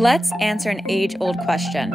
Let's answer an age old question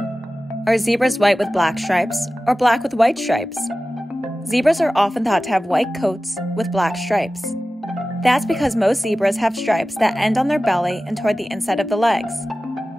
Are zebras white with black stripes or black with white stripes? Zebras are often thought to have white coats with black stripes. That's because most zebras have stripes that end on their belly and toward the inside of the legs.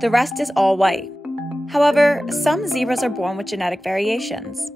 The rest is all white. However, some zebras are born with genetic variations.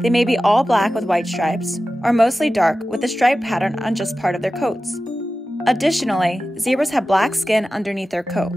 They may be all black with white stripes, or mostly dark with a stripe pattern on just part of their coats. Additionally, zebras have black skin underneath their coat.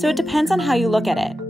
So it depends on how you look at it.